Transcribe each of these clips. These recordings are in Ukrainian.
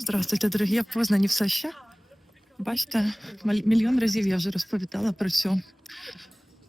Здравствуйте, дорогі я Познані все ще. Бачите, мільйон разів я вже розповідала про цю,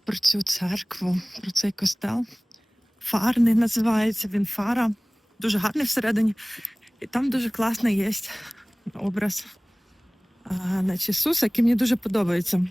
про цю церкву, про цей костел. Фарний називається він фара. Дуже гарний всередині. І там дуже класний є образ а, наче Ісуса, який мені дуже подобається.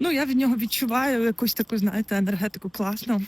Ну, я від нього відчуваю якусь таку, знаєте, енергетику класну.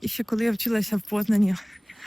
І ще коли я вчилася в Познані,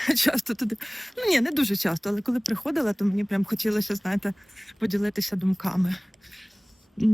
часто туди. Ну ні, не дуже часто, але коли приходила, то мені прям хотілося, знаєте, поділитися думками.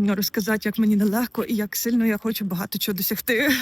Розказати, як мені нелегко і як сильно я хочу багато чого досягти.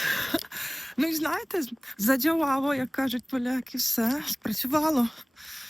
Ну і знаєте, задявало, як кажуть поляки, все спрацювало.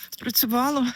Спрацювало.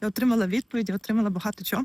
Я отримала відповіді, отримала багато чого.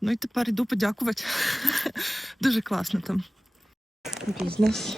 Ну і тепер йду подякувати. Дуже класно там. Бізнес.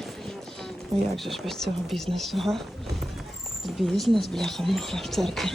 Ну як же ж без цього бізнесу, га? Бізнес, бляха, муха в церкві.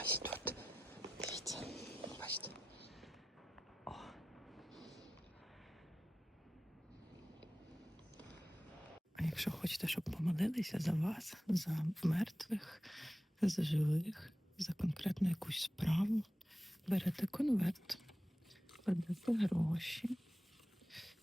Ось тут. Дивіться, бачите. О. А якщо хочете, щоб помолилися за вас, за мертвих, за живих, за конкретну якусь справу, берете конверт, кладете гроші.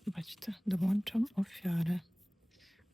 Бачите, долончам офяри.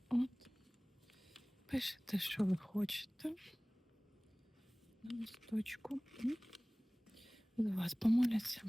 От. Пишете, що ви хочете. На листочку. За вас помоляться.